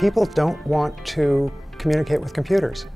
People don't want to communicate with computers.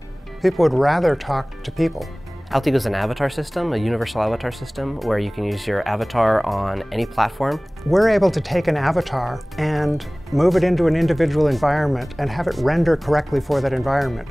People would rather talk to people. AltEgo is an avatar system, a universal avatar system, where you can use your avatar on any platform. We're able to take an avatar and move it into an individual environment and have it render correctly for that environment.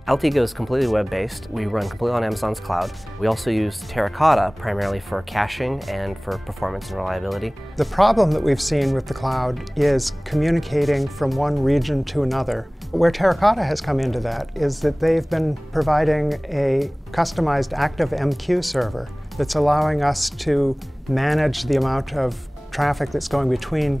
AltEgo is completely web-based. We run completely on Amazon's cloud. We also use Terracotta primarily for caching and for performance and reliability. The problem that we've seen with the cloud is communicating from one region to another. Where Terracotta has come into that is that they've been providing a customized ActiveMQ server that's allowing us to manage the amount of traffic that's going between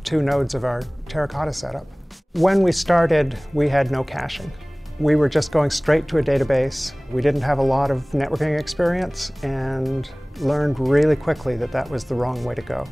two nodes of our Terracotta setup. When we started, we had no caching. We were just going straight to a database. We didn't have a lot of networking experience and learned really quickly that that was the wrong way to go.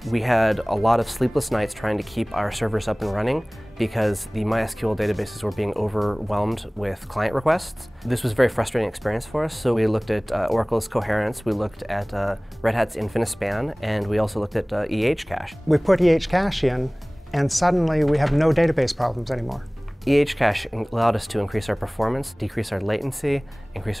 We had a lot of sleepless nights trying to keep our servers up and running because the MySQL databases were being overwhelmed with client requests. This was a very frustrating experience for us, so we looked at uh, Oracle's Coherence, we looked at uh, Red Hat's Infinispan, and we also looked at uh, EHCache. We put EHCache in, and suddenly we have no database problems anymore. EHCache allowed us to increase our performance, decrease our latency, increase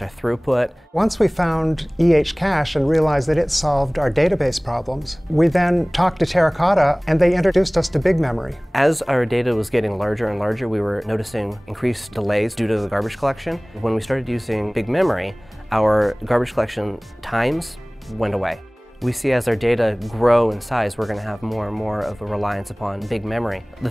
our throughput. Once we found EH cache and realized that it solved our database problems, we then talked to Terracotta and they introduced us to BigMemory. As our data was getting larger and larger, we were noticing increased delays due to the garbage collection. When we started using BigMemory, our garbage collection times went away. We see as our data grow in size, we're going to have more and more of a reliance upon BigMemory. The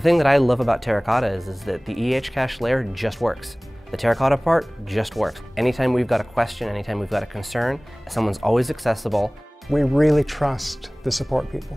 thing that I love about Terracotta is, is that the EH cache layer just works. The Terracotta part just works. Anytime we've got a question, anytime we've got a concern, someone's always accessible. We really trust the support people.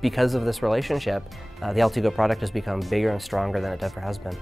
Because of this relationship, uh, the AltEgo product has become bigger and stronger than it ever has been.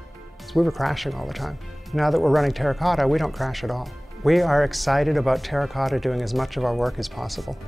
So we were crashing all the time. Now that we're running Terracotta, we don't crash at all. We are excited about Terracotta doing as much of our work as possible.